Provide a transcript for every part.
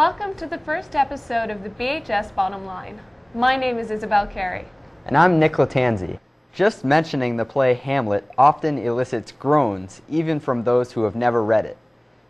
Welcome to the first episode of the BHS Bottom Line. My name is Isabel Carey. And I'm Nick Latanzi. Just mentioning the play Hamlet often elicits groans, even from those who have never read it.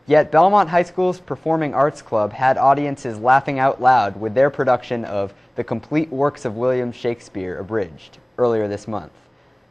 Yet Belmont High School's Performing Arts Club had audiences laughing out loud with their production of The Complete Works of William Shakespeare Abridged earlier this month.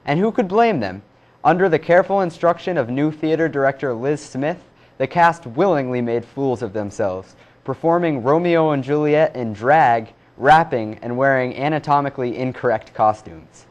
And who could blame them? Under the careful instruction of new theater director Liz Smith, the cast willingly made fools of themselves, performing Romeo and Juliet in drag, rapping, and wearing anatomically incorrect costumes.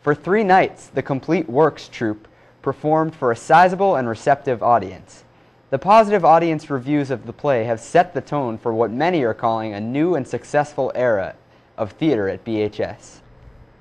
For three nights, the Complete Works troupe performed for a sizable and receptive audience. The positive audience reviews of the play have set the tone for what many are calling a new and successful era of theater at BHS.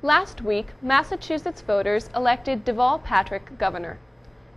Last week, Massachusetts voters elected Deval Patrick governor.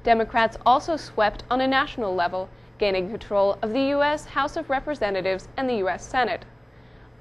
Democrats also swept on a national level, gaining control of the U.S. House of Representatives and the U.S. Senate.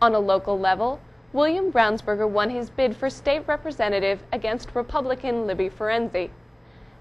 On a local level, William Brownsberger won his bid for state representative against Republican Libby Ferenczy.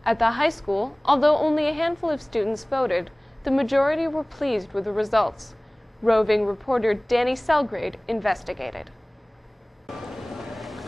At the high school, although only a handful of students voted, the majority were pleased with the results. Roving reporter Danny Selgrade investigated.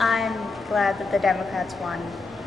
I'm glad that the Democrats won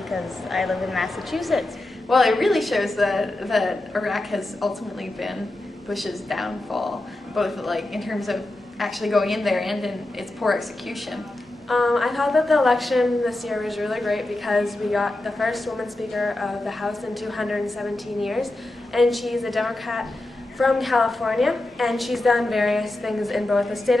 because I live in Massachusetts. Well, it really shows that that Iraq has ultimately been Bush's downfall, both like in terms of actually going in there and in its poor execution. Um, I thought that the election this year was really great because we got the first woman speaker of the House in 217 years, and she's a Democrat from California, and she's done various things in both the state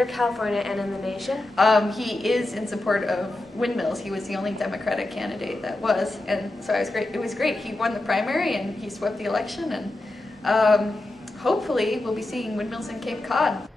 of California and in the nation. Um, he is in support of windmills. He was the only Democratic candidate that was, and so I was great. It was great. He won the primary and he swept the election, and um, hopefully we'll be seeing windmills in Cape Cod.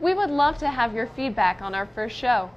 We would love to have your feedback on our first show.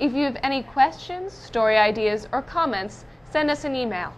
If you have any questions, story ideas, or comments, send us an email.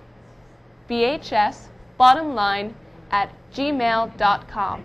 BHS bottom line at gmail.com.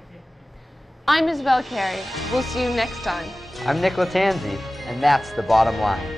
I'm Isabel Carey. We'll see you next time. I'm Nick Latanzi, and that's the bottom line.